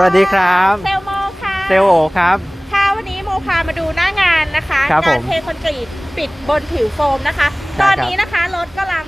สวัสดีครับเซลโมค่ะเซลโอครับค่ะวันนี้โมพามาดูหน้างานนะคะครับงานผมเทคอนกรีตปิดบนผิวโฟมนะคะใช่ตครับอนนี้นะคะรถกำลัง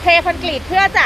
เทคอนกรีตเพื่อจะ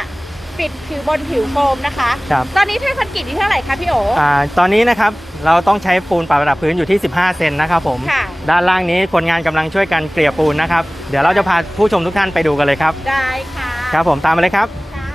ปิดผิวบนผิวโฟมนะคะ ครับตอนนี้เทคอนกรีตที่เท่าไหร่คะพี่โอ อ่าตอนนี้นะครับเราต้องใช้ปูนปรับระดับพื้นอยู่ที่ 15 เซนนะครับผมค่ะ ด้านล่างนี้คนงานกำลังช่วยกันเกลี่ยปูนนะครับ เดี๋ยวเราจะพาผู้ชมทุกท่านไปดูกันเลยครับ ได้ค่ะ ครับผมตามมาเลยครับ ค่ะ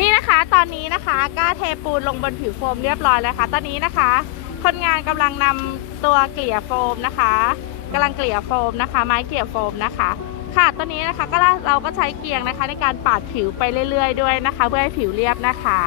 นี่นะคะ ตอนนี้นะคะก็เทปูนลงบนผิวโฟมเรียบร้อยแล้วค่ะ ตอนนี้นะคะ คนงานกำลังนำตัวเกลี่ยโฟมนะคะกำลังเกลี่ยโฟมนะคะ ไม้เกลี่ยโฟมนะคะ ค่ะตอนนี้นะคะก็เราเราก็ใช้เกลียงนะคะ ในการปาดผิวไปเรื่อย ๆ ด้วยนะคะ เพื่อให้ผิวเรียบนะคะ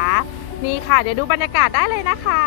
นี่ค่ะ เดี๋ยวดูบรรยากาศได้เลยนะคะ